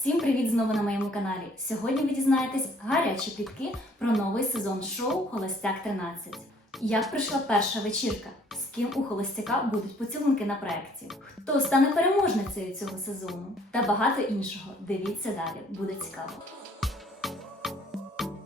Всім привіт знову на моєму каналі. Сьогодні ви дізнаєтесь гарячі плітки про новий сезон шоу Холостяк 13. Як пройшла перша вечірка? З ким у холостяка будуть поцілунки на проєкті? Хто стане переможницею цього сезону? Та багато іншого. Дивіться далі, буде цікаво.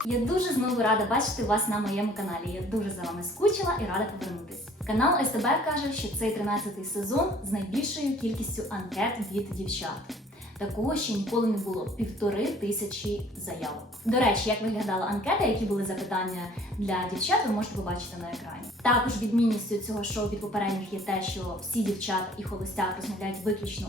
Я дуже знову рада бачити вас на моєму каналі. Я дуже за вами скучила і рада повернутись. Канал СТБ каже, що цей 13-й сезон з найбільшою кількістю анкет від дівчат. Такого ще ніколи не було півтори тисячі заявок. До речі, як виглядала анкета, які були запитання для дівчат, ви можете побачити на екрані. Також відмінністю цього шоу від попередніх є те, що всі дівчата і холостяк розмовляють виключно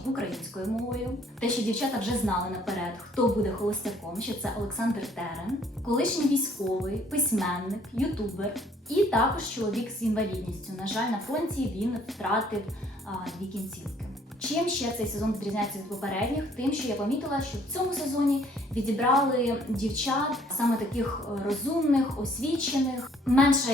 українською мовою. Те, що дівчата вже знали наперед, хто буде холостяком, що це Олександр Терен, колишній військовий, письменник, ютубер і також чоловік з інвалідністю. На жаль, на фронті він втратив а, дві кінцівки. Чим ще цей сезон відрізняється від попередніх? Тим, що я помітила, що в цьому сезоні відібрали дівчат саме таких е, розумних, освічених, менше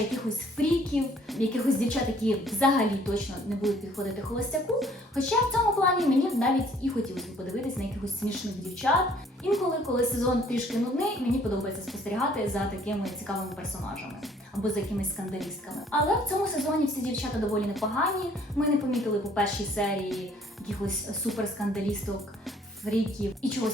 якихось фріків, якихось дівчат, які взагалі точно не будуть підходити холостяку. Хоча в цьому плані мені навіть і хотілося б подивитись на якихось смішних дівчат. Інколи, коли сезон трішки нудний, мені подобається спостерігати за такими цікавими персонажами або за якимись скандалістками. Але в цьому сезоні всі дівчата доволі непогані. Ми не помітили по першій серії якихось суперскандалісток, фріків і чогось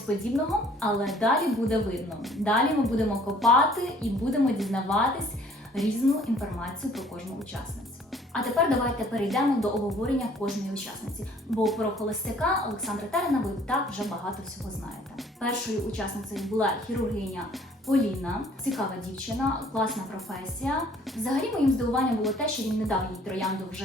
подібного. Але далі буде видно. Далі ми будемо копати і будемо дізнаватись різну інформацію про кожну учасницю. А тепер давайте перейдемо до обговорення кожної учасниці. Бо про холостяка Олександра Терена ви так вже багато всього знаєте. Першою учасницею була хірургиня Поліна, цікава дівчина, класна професія. Взагалі моїм здивуванням було те, що він не дав їй троянду вже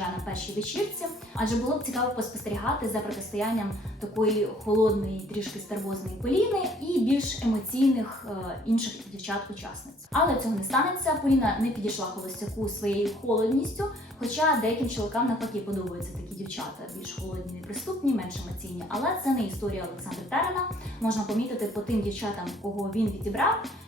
на першій вечірці, адже було б цікаво поспостерігати за протистоянням такої холодної, трішки стервозної Поліни і більш емоційних е, інших дівчат-учасниць. Але цього не станеться. Поліна не підійшла холостяку своєю холодністю, хоча деяким чоловікам навпаки подобаються такі дівчата, більш холодні, неприступні, менш емоційні. Але це не історія Олександра Терена. Можна помітити по тим дівчатам, кого він відібрав,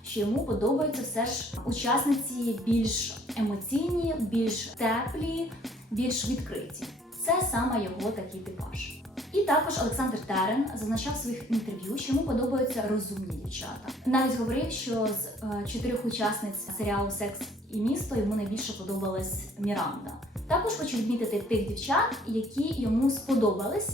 що йому подобаються все ж учасниці більш емоційні, більш теплі, більш відкриті. Це саме його такий типаж. І також Олександр Терен зазначав своїх інтерв'ю, що йому подобаються розумні дівчата. Навіть говорив, що з е, чотирьох учасниць серіалу Секс і місто йому найбільше подобалась Міранда. Також хочу відмітити тих дівчат, які йому сподобались,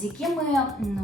з якими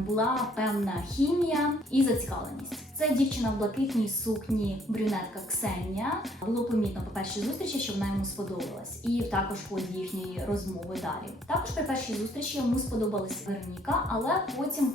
була певна хімія і зацікавленість. Це дівчина в блакитній сукні, брюнетка Ксенія. Було помітно по першій зустрічі, що вона йому сподобалась, і також в ході їхньої розмови далі. Також при першій зустрічі йому сподобалась Вероніка, але потім.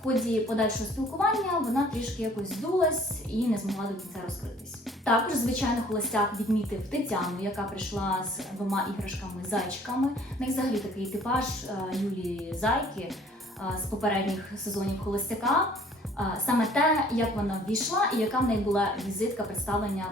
В ході подальшого спілкування вона трішки якось здулась і не змогла до кінця розкритись. Також, звичайно, холостяк відмітив Тетяну, яка прийшла з двома іграшками-зайчиками. Них взагалі такий типаж е, Юлії Зайки е, з попередніх сезонів холостяка. Е, Саме те, як вона ввійшла і яка в неї була візитка представлення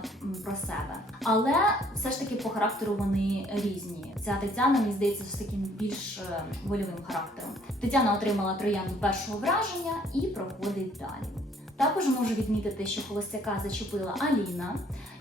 про себе. Але все ж таки по характеру вони різні. Ця Тетяна, мені здається, з таким більш вольовим характером. Тетяна отримала троянду першого враження і проходить далі. Також можу відмітити, що холостяка зачепила Аліна,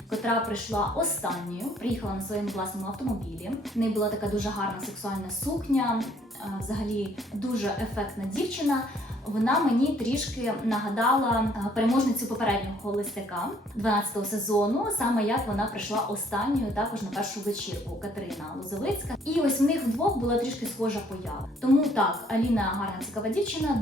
котра прийшла останньою, приїхала на своєму власному автомобілі. В неї була така дуже гарна сексуальна сукня, е, взагалі дуже ефектна дівчина. Вона мені трішки нагадала е, переможницю попереднього холостяка 12-го сезону, саме як вона прийшла останньою також на першу вечірку Катерина Лозовицька. І ось в них вдвох була трішки схожа поява. Тому так, Аліна гарна цікава дівчина,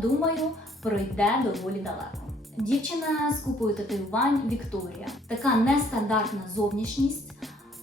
думаю, пройде доволі далеко. Дівчина з купою татуювань Вікторія. Така нестандартна зовнішність,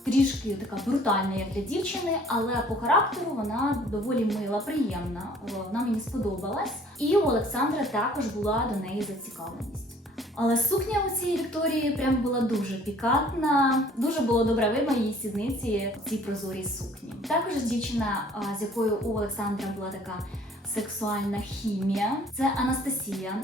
трішки така брутальна, як для дівчини, але по характеру вона доволі мила, приємна. Вона мені сподобалась. І у Олександра також була до неї зацікавленість. Але сукня у цієї Вікторії прям була дуже пікантна. Дуже було добре видно її сідниці в цій прозорій сукні. Також дівчина, з якою у Олександра була така сексуальна хімія. Це Анастасія,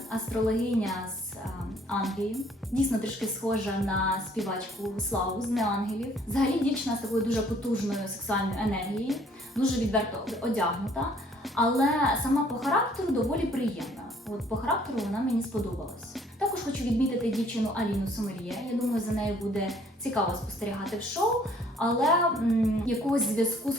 астрологиня з е, Англії. Дійсно трішки схожа на співачку Славу з Неангелів. Взагалі дівчина з такою дуже потужною сексуальною енергією, дуже відверто одягнута, але сама по характеру доволі приємна. От по характеру вона мені сподобалась. Також хочу відмітити дівчину Аліну Сомельє. Я думаю, за нею буде цікаво спостерігати в шоу, але м, якогось зв'язку з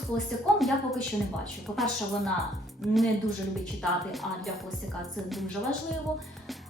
холостяком я поки що не бачу. По-перше, вона не дуже любить читати, а для холостяка це дуже важливо.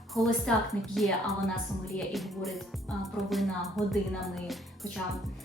холостяк не п'є, а вона сомельє і говорить про вина годинами. Хоча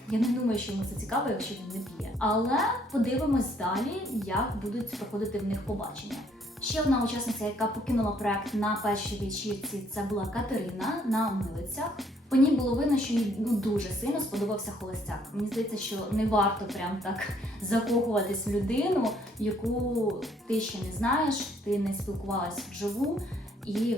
я не думаю, що йому це цікаво, якщо він не п'є. Але подивимось далі, як будуть проходити в них побачення. Ще одна учасниця, яка покинула проект на першій вечірці, це була Катерина на милицях. По ній було видно, що їй ну дуже сильно сподобався холостяк. Мені здається, що не варто прям так закохуватись в людину, яку ти ще не знаєш, ти не спілкувалась вживу і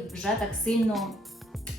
вже так сильно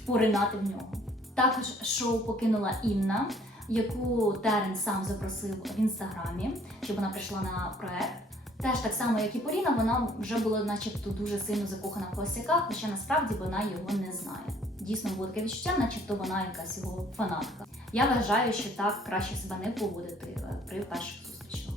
поринати в нього. Також шоу покинула Інна, яку Терен сам запросив в інстаграмі, щоб вона прийшла на проект. Теж так само, як і Поліна, вона вже була, начебто, дуже сильно закохана в холостяках, хоча насправді вона його не знає. Дійсно було таке відчуття, начебто вона якась його фанатка. Я вважаю, що так краще себе не поводити е, при перших зустрічах.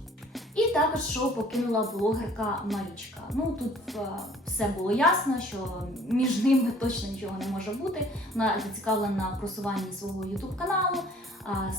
І також шоу покинула блогерка Марічка. Ну тут е, все було ясно, що між ними точно нічого не може бути. Вона зацікавлена в просуванні свого ютуб каналу,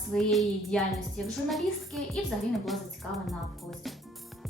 своєї діяльності як журналістки і взагалі не була зацікавлена в холостяку.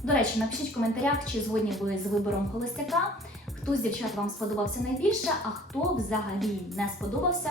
До речі, напишіть в коментарях, чи згодні ви з вибором холостяка, хто з дівчат вам сподобався найбільше, а хто взагалі не сподобався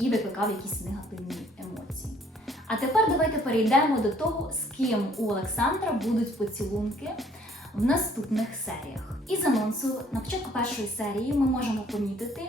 і викликав якісь негативні емоції. А тепер давайте перейдемо до того, з ким у Олександра будуть поцілунки в наступних серіях. Із анонсу на початку першої серії ми можемо помітити,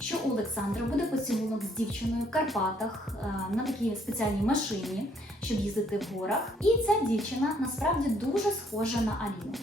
що у Олександра буде поцілунок з дівчиною в Карпатах е, на такій спеціальній машині, щоб їздити в горах. І ця дівчина насправді дуже схожа на Аліну.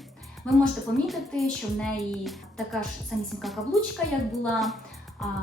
Ви можете помітити, що в неї така ж самісінька каблучка, як була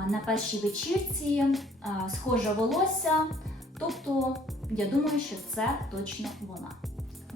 на першій вечірці, схоже волосся. Тобто, я думаю, що це точно вона.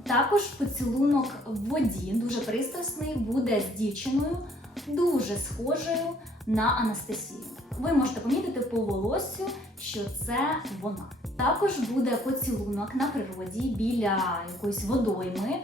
Також поцілунок в воді, дуже пристрасний, буде з дівчиною, дуже схожою на Анастасію. Ви можете помітити по волоссю, що це вона. Також буде поцілунок на природі біля якоїсь водойми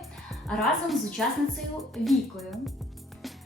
разом з учасницею Вікою,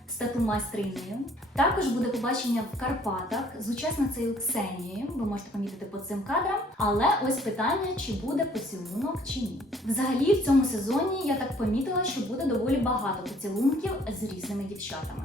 статумайстринею. Також буде побачення в Карпатах з учасницею Ксенією. Ви можете помітити по цим кадрам. Але ось питання, чи буде поцілунок чи ні. Взагалі, в цьому сезоні я так помітила, що буде доволі багато поцілунків з різними дівчатами.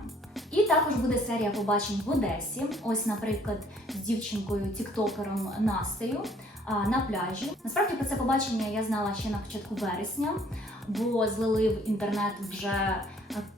І також буде серія побачень в Одесі. Ось, наприклад, з дівчинкою тіктокером Настею на пляжі. Насправді про це побачення я знала ще на початку вересня, бо злили в інтернет вже е,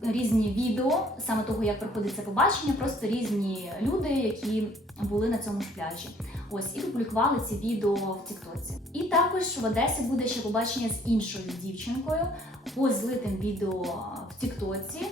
різні відео саме того, як проходить це побачення, просто різні люди, які були на цьому ж пляжі. Ось і публікували ці відео в Тіктоці. І також в Одесі буде ще побачення з іншою дівчинкою по злитим відео в Тіктоці.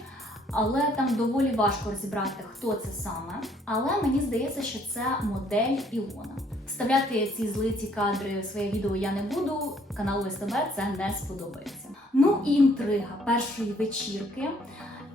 Але там доволі важко розібрати, хто це саме. Але мені здається, що це модель Ілона. Вставляти ці злиті кадри в своє відео я не буду. Каналу СТБ це не сподобається. Ну і інтрига першої вечірки.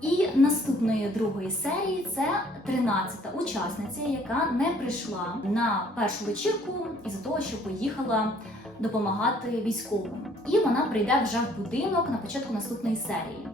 І наступної другої серії це 13-та учасниця, яка не прийшла на першу вечірку із-за того, що поїхала допомагати військовим. І вона прийде вже в будинок на початку наступної серії.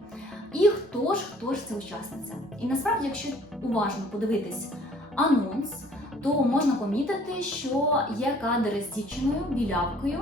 І хто ж хто ж це учасниця? І насправді, якщо уважно подивитись анонс, то можна помітити, що є кадри з дівчиною білявкою,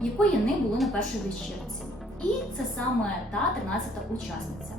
якої не було на першій вечірці. І це саме та 13-та учасниця.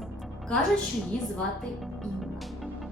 Кажуть, що її звати Інна.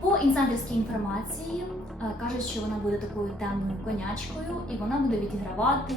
По інсайдерській інформації е, кажуть, що вона буде такою темною конячкою, і вона буде відігравати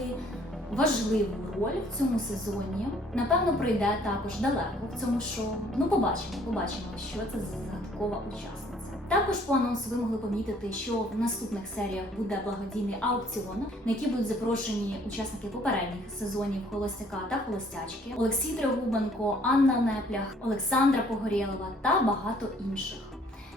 важливу роль в цьому сезоні. Напевно, пройде також далеко в цьому шоу. Ну, побачимо, побачимо, що це за загадкова учасниця. Також по анонсу ви могли помітити, що в наступних серіях буде благодійний аукціон, на який будуть запрошені учасники попередніх сезонів Холостяка та Холостячки, Олексій Трегубенко, Анна Неплях, Олександра Погорєлова та багато інших.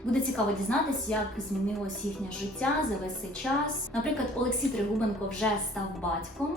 Буде цікаво дізнатися, як змінилось їхнє життя за весь цей час. Наприклад, Олексій Тригубенко вже став батьком,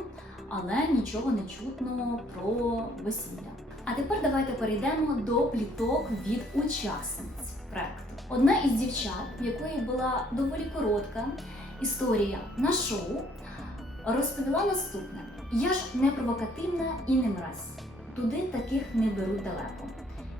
але нічого не чутно про весілля. А тепер давайте перейдемо до пліток від учасниць проекту. Одна із дівчат, в якої була доволі коротка історія на шоу, розповіла наступне: я ж не провокативна і не мразь. Туди таких не беруть далеко.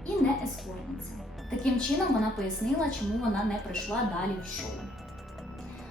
І не ескортниця. Таким чином вона пояснила, чому вона не прийшла далі в шоу,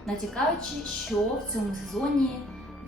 натякаючи, що в цьому сезоні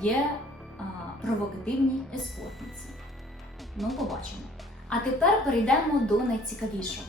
є провокативні ескортниці. Ну, побачимо. А тепер перейдемо до найцікавішого.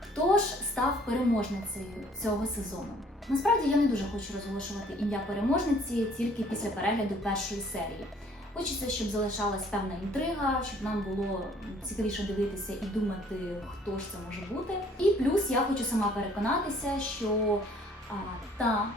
Хто ж став переможницею цього сезону? Насправді я не дуже хочу розголошувати ім'я переможниці тільки після перегляду першої серії. Хочеться, щоб залишалась певна інтрига, щоб нам було цікавіше дивитися і думати, хто ж це може бути. І плюс я хочу сама переконатися, що а, та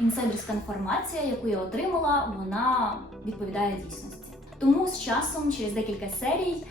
інсайдерська інформація, яку я отримала, вона відповідає дійсності. Тому з часом, через декілька серій,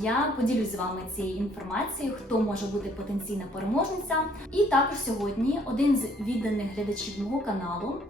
я поділюсь з вами цією інформацією, хто може бути потенційна переможниця. І також сьогодні один з відданих глядачів мого каналу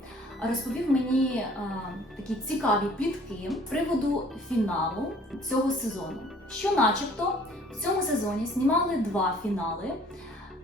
розповів мені е, такі цікаві плітки з приводу фіналу цього сезону. Що, начебто, в цьому сезоні знімали два фінали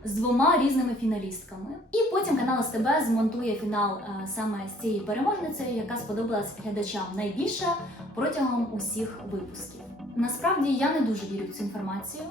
з двома різними фіналістками. І потім канал СТБ змонтує фінал е, саме з цією переможницею, яка сподобалась глядачам найбільше протягом усіх випусків. Насправді я не дуже вірю в цю інформацію.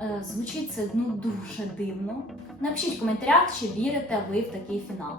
Е, Звучить це ну дуже дивно. Напишіть в коментарях, чи вірите ви в такий фінал.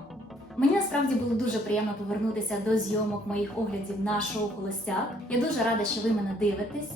Мені насправді було дуже приємно повернутися до зйомок моїх оглядів на шоу Холостяк. Я дуже рада, що ви мене дивитесь.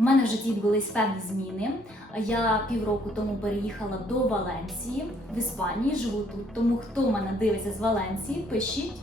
У мене в житті відбулись певні зміни. Я півроку тому переїхала до Валенції в Іспанії. Живу тут. Тому хто мене дивиться з Валенції, пишіть,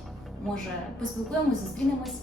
може поспілкуємось, зустрінемось.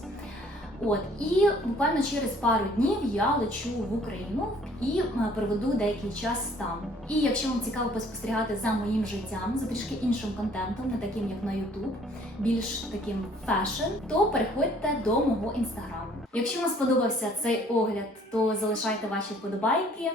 От і буквально через пару днів я лечу в Україну і е, проведу деякий час там. І якщо вам цікаво поспостерігати за моїм життям, за трішки іншим контентом, не таким як на YouTube, більш таким фешн, то переходьте до мого інстаграму. Якщо вам сподобався цей огляд, то залишайте ваші вподобайки.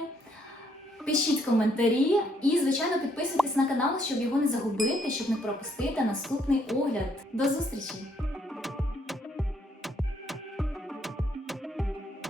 Пишіть коментарі і, звичайно, підписуйтесь на канал, щоб його не загубити, щоб не пропустити наступний огляд. До зустрічі!